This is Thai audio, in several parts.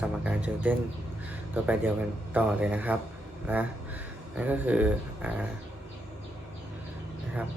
สมการเชิงเส้นตัวแปรเดียวกันต่อเลยนะครับนะนั่นก็คืออ่านะครับ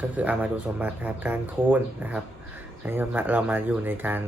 ก็คือเอามาดูสมบัติครับการคูณนะครับอันนี้เรามาเรามาอยู่ในการ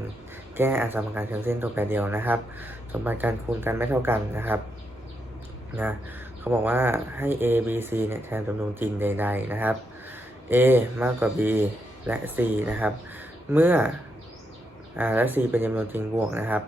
แก้อสมการเชิงเส้นตัวแปรเดียวนะครับ สมบัติการคูณกันไม่เท่ากันนะครับนะเขาบอกว่าให้ a b c เนี่ยแทนจำนวนจริงใด ๆนะครับ a มากกว่า b และ c นะครับ เมื่ออ่าและ c เป็นจำนวนจริงบวกนะครับ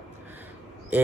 a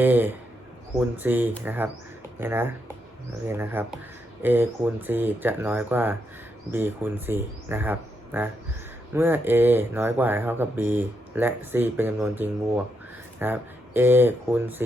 คูณ c นะครับเนี่ยนะนักเรียนะครับ a คูณ c จะน้อยกว่า b คูณ c นะครับนะเมื่อ a น้อยกว่าเท่ากับ b และ c เป็นจำนวนจริงบวกนะครับ a คูณ c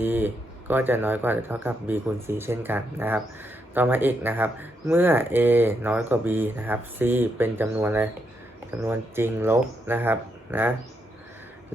ก็จะน้อยกว่าหรือเท่ากับ b คูณ c เช่นกันนะครับ ต่อมาอีกนะครับ เมื่อ a น้อยกว่า b นะครับ c เป็นจำนวนอะไรจำนวนจริงลบนะครับนะ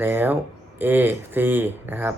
แล้ว a c นะครับ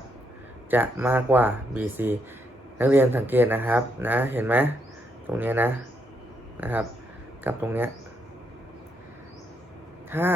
จะมากกว่า b c นักเรียนสังเกตนะครับนะเห็นไหมตรงเนี้ยนะนะครับ กับตรงเนี้ยถ้า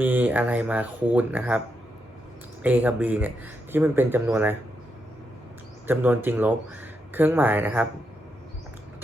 มีอะไรมาคูณนะครับ a กับ b เนี่ยที่มันเป็นจำนวนอะไรจำนวนจริงลบ เครื่องหมายนะครับ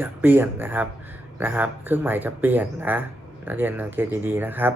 จะเปลี่ยนนะครับนะครับ เครื่องหมายจะเปลี่ยนนะนักเรียนสังเกตดีๆนะครับ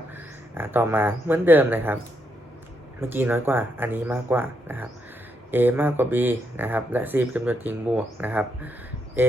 ต่อมาเหมือนเดิมเลยครับ เมื่อกี้น้อยกว่า อันนี้มากกว่านะครับ a มากกว่า b นะครับ และ c เป็นจำนวนจริงบวกนะครับ a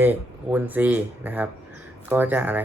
คูณ c นะครับ ก็จะอะไร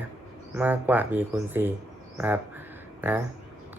มากกว่า b คูณ c นะครับนะ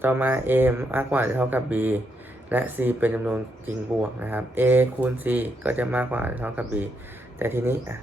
ต่อมา a มากกว่าเท่ากับ b และ c เป็นจำนวนจริงบวกนะครับ a คูณ c ก็จะมากกว่าเท่ากับ b แต่ทีนี้อะ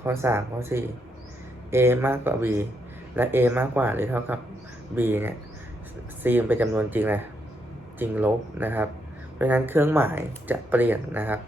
ข้อ3ข้อ 4 a มากกว่า b และ a มากกว่าหรือเท่ากับ b เนี่ย c เป็นจำนวนจริงเลยจริงลบนะครับ เพราะฉะนั้นเครื่องหมายจะเปลี่ยนนะครับ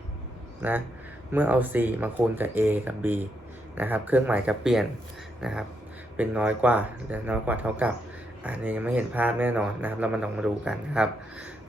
นะเมื่อเอา c มาคูณกับ a กับ b นะครับ เครื่องหมายจะเปลี่ยนนะครับ เป็นน้อยกว่าหรือน้อยกว่าเท่ากับอันนี้ยังไม่เห็นภาพแน่นอนนะครับ เรามาลองมาดูกันนะครับ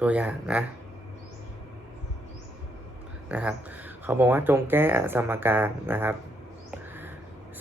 ตัวอย่างนะนะครับ เขาบอกว่าจงแก้สมการนะครับ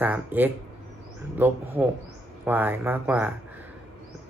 3x ลบ 6 y มากกว่า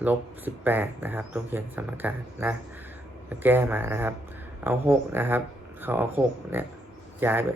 ลบ 18 นะครับ จงเขียนสมการนะ แก้มานะครับ เอา6นะครับ เขาเอา6เนี่ยย้ายไป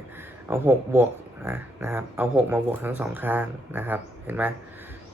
เอา6บวกนะนะครับ เอา6มาบวกทั้งสองข้างนะครับ เห็นไหม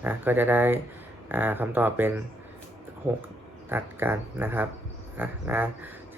นะก็จะได้คำตอบเป็น6ตัดกันนะครับนะนะ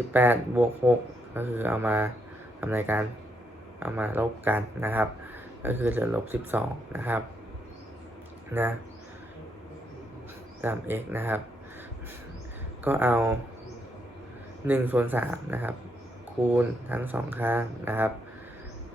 18บวก6ก็คือเอามาทำอะไรกันเอามาลบกันนะครับ ก็คือเหลือลบ12นะครับนะตาม x นะครับ ก็เอา 1ส่วน3นะครับ คูณทั้งสองข้างนะครับ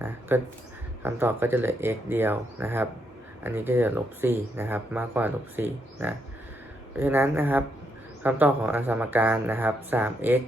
นะก็คำตอบก็จะเหลือ x เดียวนะครับ อันนี้ก็จะลบ4นะครับ มากกว่าลบ4นะ เพราะฉะนั้นนะครับคำตอบของอสมการนะครับ 3x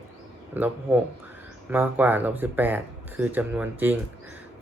ลบ6มากกว่าลบ18 คือจำนวนจริง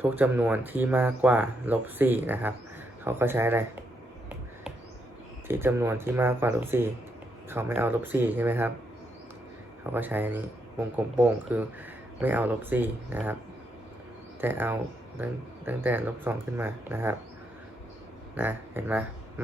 ทุกจำนวนที่มากกว่าลบ4นะครับ เขาก็ใช้อะไร ที่จำนวนที่มากกว่าลบ4เขาไม่เอาลบ4ใช่ไหมครับ เขาก็ใช้อันนี้วงกลมโป่งคือไม่เอาลบ4นะครับ แต่เอาตั้งตั้งแต่ลบ2ขึ้นมานะครับนะเห็นไหม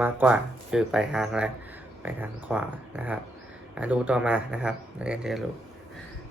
มากกว่าคือไปทางอะไรไปทางขวานะครับดูต่อมานะครับนักเรียนจะรู้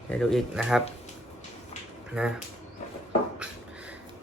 จะดูอีกนะครับนะ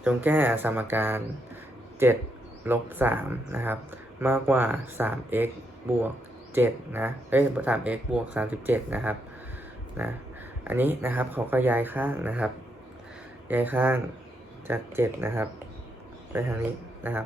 จงแก้สมการ7ลบ3นะครับ มากกว่า 3x บวก7นะเอ้ย 3x บวก 37 นะครับ นะอันนี้นะครับเขาก็ย้ายข้างนะครับ ย้ายข้างจาก7นะครับ ไปทางนี้นะครับ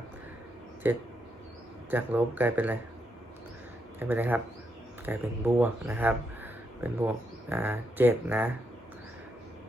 7จากลบกลายเป็นอะไรกลายเป็นอะไรครับ กลายเป็นบวกนะครับ เป็นบวกอ่าเจ็ดนะ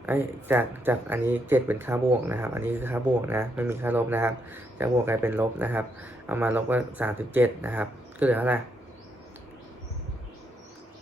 ไอ้จากจากอันนี้เจ็ดเป็นค่าบวกนะครับ อันนี้คือค่าบวกนะไม่มีค่าลบนะครับจากบวกกลายเป็นลบนะครับ เอามาลบก็สามสิบเจ็ดนะครับ ก็เหลือเท่าไหร่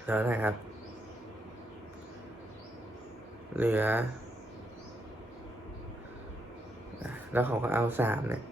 เหลือเท่าไหร่ครับ เหลือ แล้วเขาก็เอาสามเนี่ย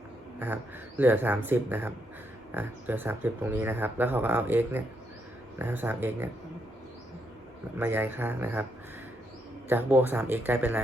นะครับ เหลือสามสิบนะครับ อะ เหลือสามสิบตรงนี้นะครับ แล้วเขาก็เอา x เนี่ยนะครับสาม x เนี่ย มาย้ายข้างนะครับ จากบวกสาม x กลายเป็นอะไร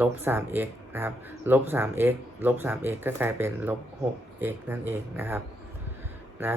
ลบสาม x นะครับ ลบสาม x ลบสาม x ก็กลายเป็นลบหก x นั่นเองนะครับ นะ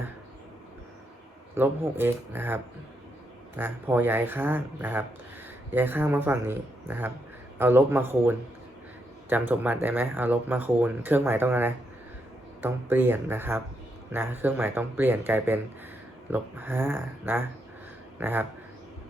ลบหก x นะครับ นะ พอย้ายข้างนะครับ ย้ายข้างมาฝั่งนี้นะครับ เอาลบมาคูณจำสมบัติได้ไหมเอาลบมาคูณ เครื่องหมายต้องอะไรต้องเปลี่ยนนะครับนะเครื่องหมายต้องเปลี่ยนกลายเป็นลบห้านะนะครับ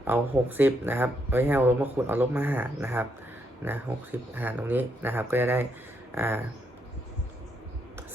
เอาหกสิบนะครับไม่ให้เอาลบมาคูณเอาลบมาหารนะครับนะหกสิบหารตรงนี้นะครับ ก็จะได้อ่า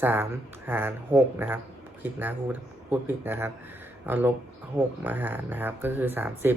สามหารหกนะครับผิดนะพูดพูดผิดนะครับ เอาลบหกมาหารนะครับ ก็คือสามสิบ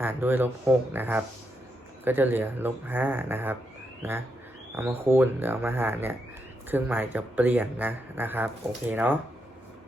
หารด้วยลบหกนะครับ ก็จะเหลือลบห้านะครับนะเอามาคูณหรือเอามาหารเนี่ยเครื่องหมายจะเปลี่ยนนะนะครับโอเคเนาะ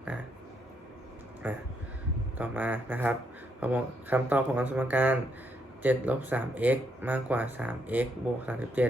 นะอะต่อมานะครับเขาบอกคำตอบของสมการ7ลบ 3x มากกว่า 3x บวก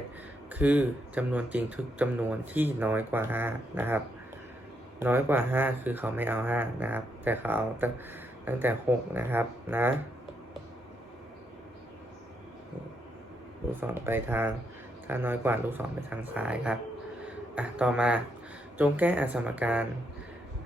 37 คือจำนวนจริงทุกจำนวนที่น้อยกว่า 5 นะครับ น้อยกว่า 5 คือเขาไม่เอา 5 นะครับ แต่เขาเอาตั้งตั้งแต่ 6 นะครับ นะ ลูกศรไปทาง ถ้าน้อยกว่าลูกศรไปทางซ้ายครับ อะ ต่อมาจงแก้อสมการ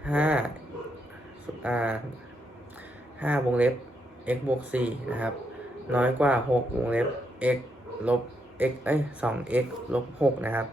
5อ่า5วงเล็บ x บวก4นะครับ น้อยกว่า6วงเล็บ x ลบ x เอ้ย 2x ลบ6นะครับ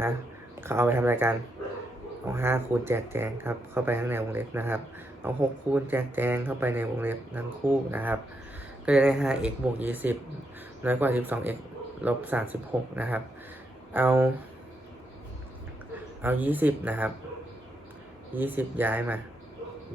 นะ เขาเอาไปทำอะไรกัน เอา5คูณแจกแจงครับ เข้าไปข้างในวงเล็บนะครับ เอา6คูณแจกแจงเข้าไปในวงเล็บทั้งคู่นะครับ ก็จะได้ 5x บวก 20 น้อยกว่า 12x ลบ 36 นะครับ เอา เอา 20 นะครับ 20 ย้ายมา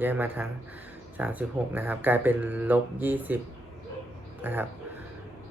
ย้ายมาทาง 36 นะครับ กลายเป็นลบ 20 นะครับ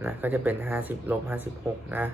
นะ ก็จะเป็น 50 ลบ 56 นะ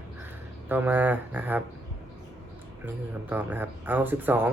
ต่อมา นะครับ นี่คือคำตอบนะครับ เอา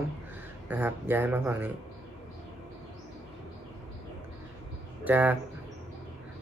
12 นะครับ ย้ายมาฝั่งนี้ จาก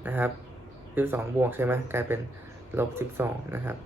นะครับ 12บวกใช่ไหมกลายเป็นลบ12นะครับ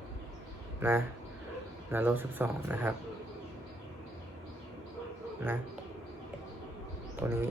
นะนะลบ12นะครับนะตัวนี้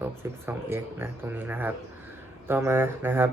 ลบ 12x นะตรงนี้นะครับ ต่อมานะครับ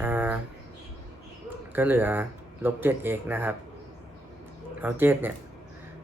อ่าก็เหลือลบ 7x นะครับเอา7เนี่ย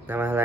นำมาอะไร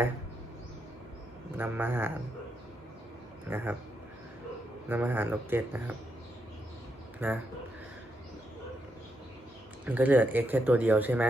นำมาหารนะครับนำมาหารลบ7นะครับ นะ มันก็เหลือ x แค่ตัวเดียวใช่ไหม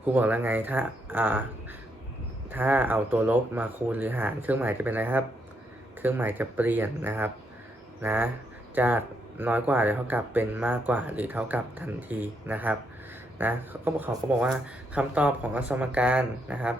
ครูบอกแล้วไงถ้าอ่า ถ้าเอาตัวลบมาคูณหรือหารเครื่องหมายจะเป็นอะไรครับ เครื่องหมายจะเปลี่ยนนะครับนะ จากน้อยกว่าหรือเท่ากับเป็นมากกว่าหรือเท่ากับทันทีนะครับนะเขาก็บอกเขาก็บอกว่าคำตอบของสมการนะครับ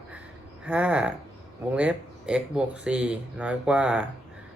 5 วงเล็บ x บวก4น้อยกว่า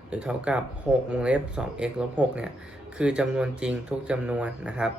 หรือเท่ากับ 6 วงเล็บ 2x ลบ6เนี่ย คือจำนวนจริงทุกจำนวนนะครับ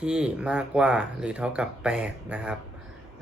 ที่มากกว่าหรือเท่ากับ 8 นะครับ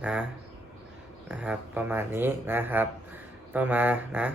นะนะครับ ประมาณนี้นะครับ ต่อมานะ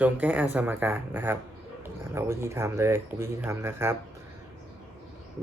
จงแก้อสมการนะครับ เราวิธีทำเลยวิธีทำนะครับ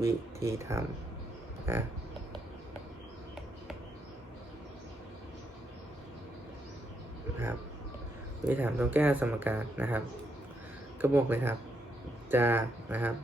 วิธีทำนะนะครับวิธีทำจงแก้อสมการนะครับ ก็บอกเลยครับ จากนะครับ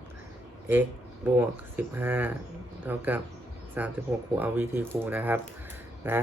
x บวก 15 เท่ากับ 36ครูเอาวิธีครูนะครับ นะ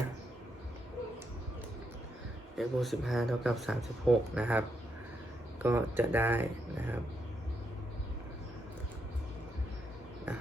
x บวก 15 เท่ากับ 36 นะครับ ก็จะได้นะครับ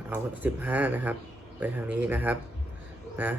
เอา 15 นะครับ ไปทางนี้นะครับ นะ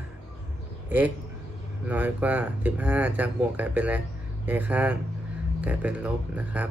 x น้อยกว่า 15 จากบวกกลายเป็นอะไรในข้าง กลายเป็นลบนะครับ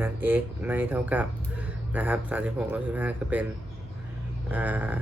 นั้น x ไม่เท่ากับนะครับ36ลบ15ก็เป็นอ่า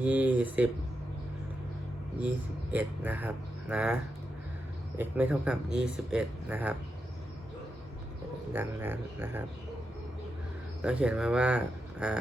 20 21นะครับนะ x ไม่เท่ากับ21นะครับ ดังนั้นนะครับ เราเขียนไว้ว่าอ่า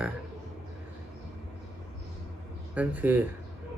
นั่นคือ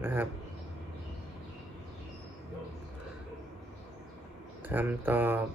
นะครับคำตอบ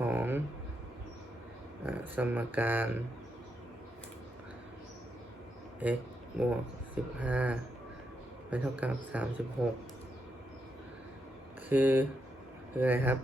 ของอสมการ x บวก 15 ไม่เท่ากับ 36 คือคืออะไรครับ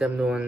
จำนวน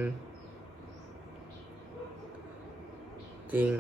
จริง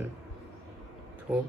ทุก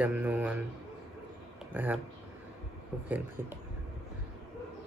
จำนวนนะครับผมเขียนผิด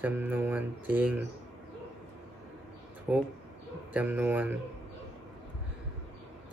จำนวนจริง ทุกจำนวน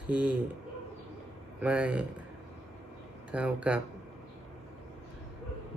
ที่ไม่เท่ากับ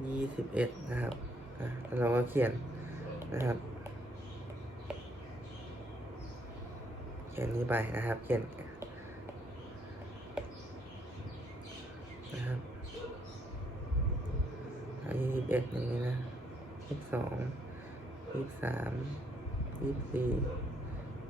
ยี่สิบเอ็ดนะครับแล้วเราก็เขียนนะครับ เขียนนี้ไปนะครับ เขียนนะครับยี่สิบเอ็ดอย่างนี้นะยี่สิบสองยี่สิบสามยี่สิบสี่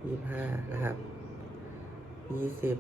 ยี่สิบห้านะครับยี่สิบ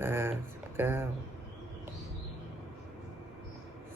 อ่าสิบเก้า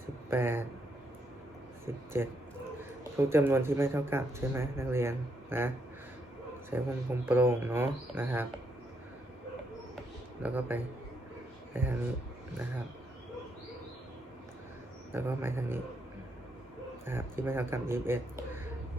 สิบแปดสิบเจ็ดทุกจำนวนที่ไม่เท่ากับใช่ไหมนักเรียนนะใช้วงกลมโปร่งเนาะนะครับ แล้วก็ไปไปทางนี้นะครับ แล้วก็ไปทางนี้นะครับที่ไม่เท่ากับยี่สิบเอ็ด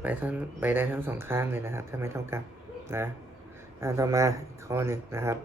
ไปทั้งไปได้ทั้งสองข้างเลยนะครับ ถ้าไม่เท่ากับ นะอ่าต่อมาข้อหนึ่งนะครับ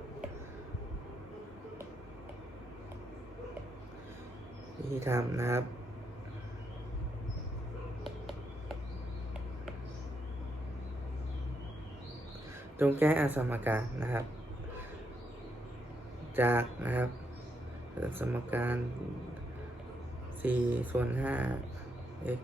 วิธีทำนะครับจงแก้อาสมการนะครับ จากนะครับ สมการสี่ส่วนห้า x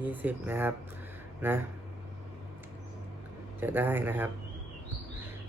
ยี่สิบนะครับ นะ จะได้นะครับ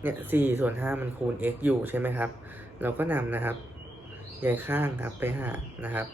เนี่ยสี่ส่วนห้ามันคูณ x อยู่ใช่ไหมครับ เราก็นำนะครับย้ายข้างครับไปหารนะครับ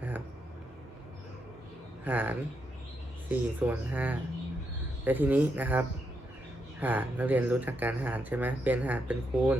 นะครับ หารสี่ส่วนห้าและทีนี้นะครับ หารนักเรียนรู้จักการหารใช่ไหมเป็นหารเป็นคูณ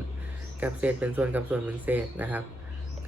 กับเศษเป็นส่วนกับส่วนเป็นเศษนะครับ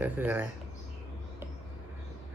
ก็คืออะไร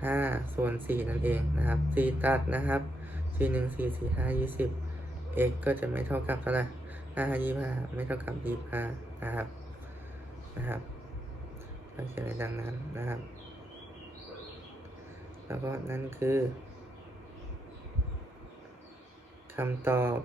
ห้าส่วนสี่นั่นเองนะครับสี่ตัดนะครับสี่หนึ่งสี่สี่ห้ายี่สิบ x ก็จะไม่เท่ากับเท่าไหร่ ห้าห้ายี่ห้าไม่เท่ากับยี่ห้านะครับนะครับเราเขียนไว้ดังนั้นนะครับ แล้วก็นั่นคือคำตอบ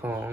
ของ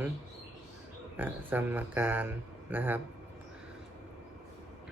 อสมการนะครับ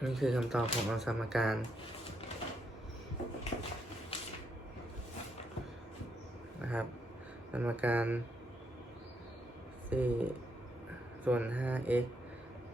นี่คือคำตอบของอสมการ นะครับสมการ 4ส่วน 5x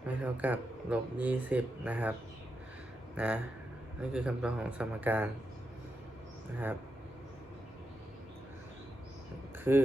ไม่เท่ากับลบ20นะครับ นะนี่คือคำตอบของสมการนะครับ คือ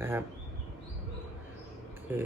นะครับ คือ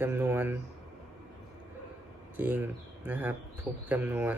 จำนวนจริงนะครับ ทุกจำนวน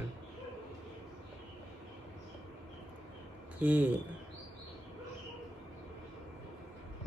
ที่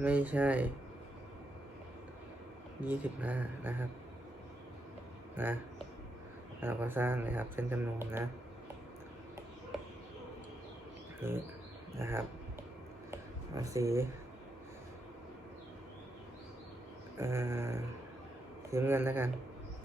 ไม่ใช่ยี่สิบห้านะครับ นะเราก็สร้างเลยครับ เส้นจำนวนนะนี่นะครับเอาสีเอ่อสีน้ำเงินแล้วกัน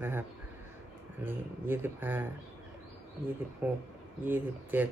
นะครับ อันนี้ยี่สิบห้ายี่สิบหกยี่สิบเจ็ด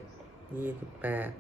ยี่สิบแปด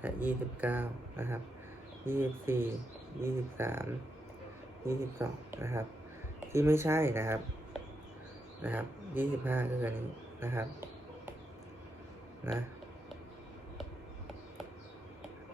และยี่สิบเก้านะครับยี่สิบสี่ยี่สิบสามยี่สิบสองนะครับ ที่ไม่ใช่นะครับนะครับยี่สิบห้าก็คือนี้นะครับนะ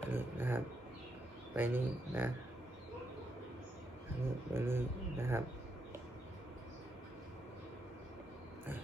นี่นะครับ ไปนี่นะนนี้ไปนี่นะครับ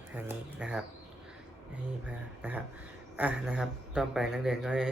ทางนี้นะครับนี่มานะครับ อะนะครับ ต่อไปนักเรียนก็ให้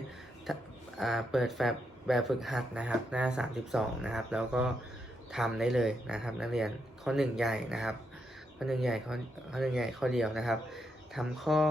เปิดแฟบแบบฝึกหัดนะครับ หน้า 32 นะครับ แล้วก็ทำได้เลยนะครับ นักเรียนข้อหนึ่งใหญ่นะครับ ข้อหนึ่งใหญ่ข้อข้อหนึ่งใหญ่ข้อเดียวนะครับทำข้อ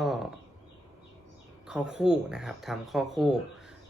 ข้อคู่นะครับทำข้อคู่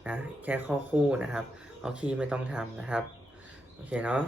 นะแค่ข้อคู่นะครับเอาคีย์ไม่ต้องทำนะครับ โอเคเนาะ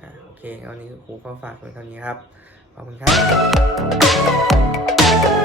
อ่าโอเควันนี้ครูก็ฝากไว้เท่านี้ครับ ขอบคุณครับ